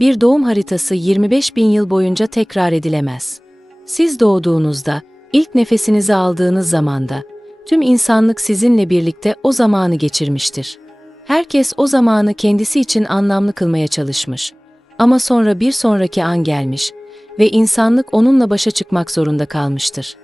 bir doğum haritası 25 bin yıl boyunca tekrar edilemez. Siz doğduğunuzda, ilk nefesinizi aldığınız zamanda, tüm insanlık sizinle birlikte o zamanı geçirmiştir. Herkes o zamanı kendisi için anlamlı kılmaya çalışmış. Ama sonra bir sonraki an gelmiş ve insanlık onunla başa çıkmak zorunda kalmıştır.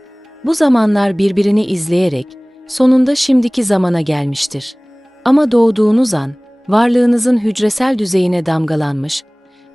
Bu zamanlar birbirini izleyerek sonunda şimdiki zamana gelmiştir. Ama doğduğunuz an varlığınızın hücresel düzeyine damgalanmış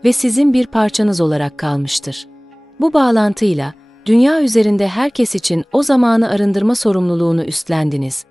ve sizin bir parçanız olarak kalmıştır. Bu bağlantıyla dünya üzerinde herkes için o zamanı arındırma sorumluluğunu üstlendiniz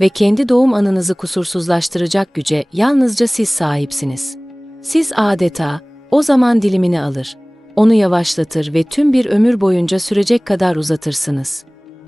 ve kendi doğum anınızı kusursuzlaştıracak güce yalnızca siz sahipsiniz. Siz adeta o zaman dilimini alır, onu yavaşlatır ve tüm bir ömür boyunca sürecek kadar uzatırsınız.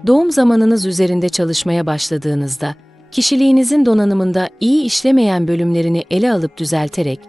Doğum zamanınız üzerinde çalışmaya başladığınızda, kişiliğinizin donanımında iyi işlemeyen bölümlerini ele alıp düzelterek,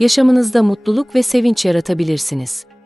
yaşamınızda mutluluk ve sevinç yaratabilirsiniz.